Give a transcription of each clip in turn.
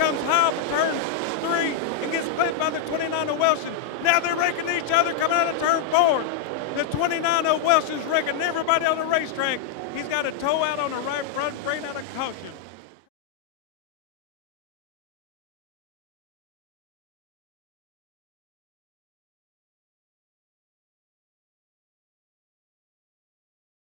comes off of turn three and gets split by the 29 of Wilson. Now they're raking each other coming out of turn four. The 29 of Wilson's raking everybody on the racetrack. He's got a toe out on the right front,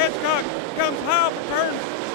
Hedgecock comes high of turn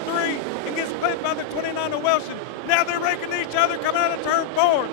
three and gets split by the 29 of Wilson. Now they're raking each other coming out of turn four.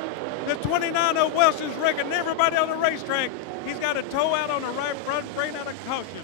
The 29 of Wilson's raking everybody on the racetrack. He's got a toe out on the right front, brain out of caution.